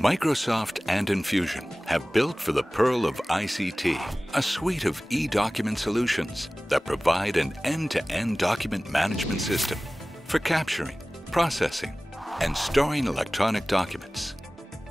Microsoft and Infusion have built for the Pearl of ICT a suite of e-document solutions that provide an end-to-end document management system for capturing, processing, and storing electronic documents.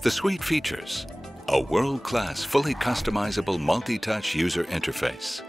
The suite features a world-class, fully customizable multi-touch user interface,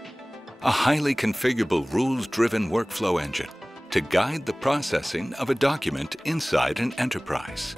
a highly configurable rules-driven workflow engine to guide the processing of a document inside an enterprise,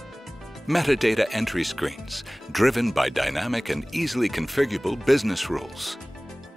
metadata entry screens driven by dynamic and easily configurable business rules,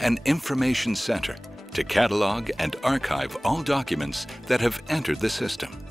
an information center to catalog and archive all documents that have entered the system,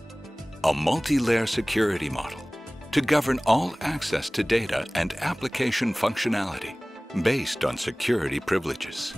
a multi-layer security model to govern all access to data and application functionality based on security privileges.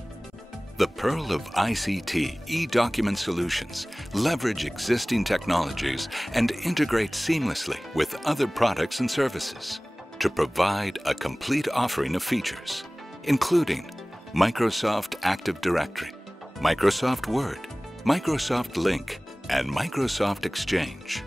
The Pearl of ICT e-document solutions leverage existing technologies and integrate seamlessly with other products and services to provide a complete offering of features, including Microsoft Active Directory, Microsoft Word, Microsoft Lync, and Microsoft Exchange.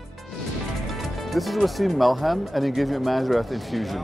This is Wassim Melhem, and Engagement Manager at Infusion.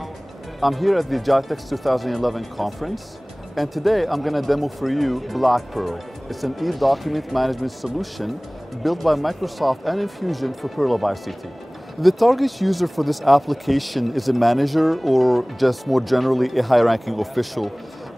I'm here at the GITEX 2011 conference, and today I'm going to demo for you Black Pearl. It's an e-document management solution built by Microsoft and Infusion for Pearl of ICT. The target user for this application is a manager or just more generally a high-ranking official.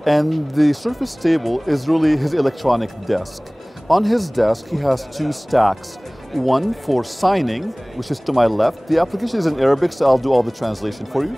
And the Surface table is really his electronic desk. On his desk, he has two stacks one for signing, which is to my left. The application is in Arabic, so I'll do all the translation for you.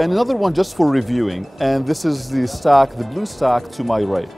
And another one just for reviewing. And this is the stack, the blue stack to my right.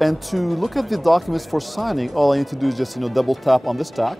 And to look at the documents for signing, all I need to do is just you know double tap on the stack.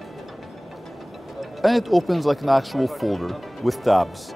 And it opens like an actual folder with tabs.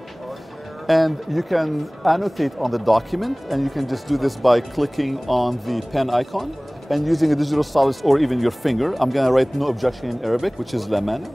And you can annotate on the document, and you can just do this by clicking on the pen icon and using a digital stylus or even your finger. I'm going to write no objection in Arabic, which is laman.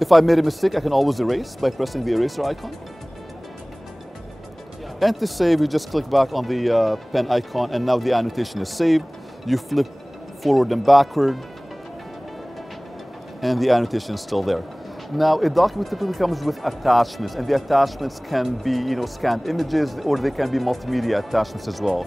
If I made a mistake, I can always erase by pressing the eraser icon. And to save, you just click back on the uh, pen icon, and now the annotation is saved. You flip forward and backward, and the annotation is still there. Now, a document typically comes with attachments, and the attachments can be, you know, scanned images, or they can be multimedia attachments as well.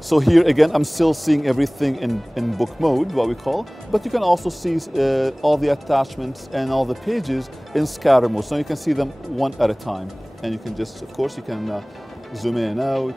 So here again, I'm still seeing everything in, in book mode, what we call, but you can also see uh, all the attachments and all the pages in scatter mode. So you can see them one at a time. And you can just, of course, you can uh, zoom in and out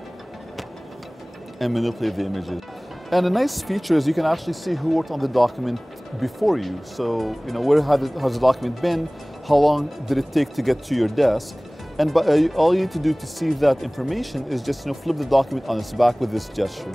and manipulate the images. And a nice feature is you can actually see who worked on the document before you. So, you know, where has the document been? How long did it take to get to your desk? And but, uh, all you need to do to see that information is just, you know, flip the document on its back with this gesture.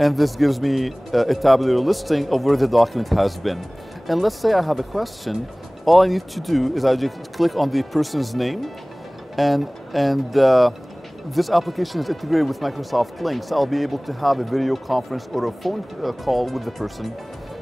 And this gives me uh, a tabular listing of where the document has been. And let's say I have a question. All I need to do is I just click on the person's name and, and uh, this application is integrated with Microsoft Lync, so I'll be able to have a video conference or a phone uh, call with the person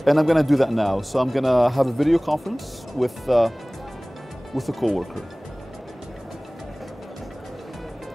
and I'm going to do that now. So I'm going to have a video conference with, uh, with a coworker.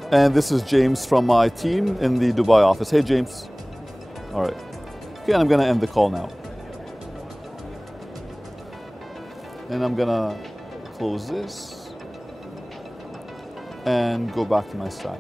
And this is James from my team in the Dubai office. Hey, James. All right. Okay, I'm going to end the call now. And I'm going to close this and go back to my stack.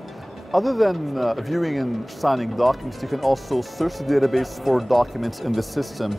Other than uh, viewing and signing documents, you can also search the database for documents in the system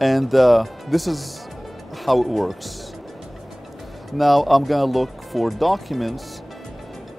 and uh, this is how it works. Now I'm going to look for documents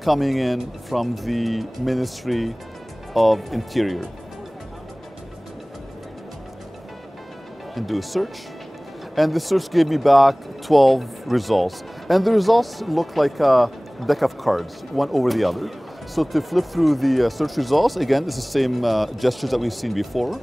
coming in from the Ministry of Interior. And do a search. And the search gave me back 12 results. And the results look like a deck of cards, one over the other. So to flip through the uh, search results, again, it's the same uh, gestures that we've seen before.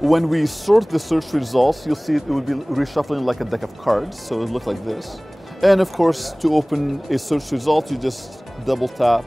When we sort the search results, you'll see it will be reshuffling like a deck of cards, so it looks like this. And of course, to open a search result, you just double tap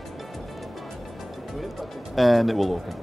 and it will open.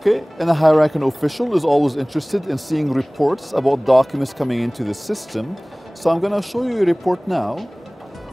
Okay, and a high-ranking official is always interested in seeing reports about documents coming into the system. So I'm gonna show you a report now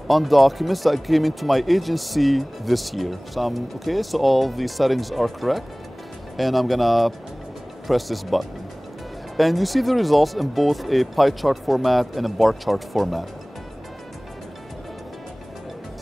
on documents that came into my agency this year. So I'm, okay, so all the settings are correct. And I'm gonna press this button. And you see the results in both a pie chart format and a bar chart format.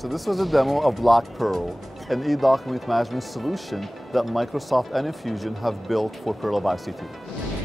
So this was a demo of Black Pearl, an e-document management solution that Microsoft and Infusion have built for Pearl of ICT.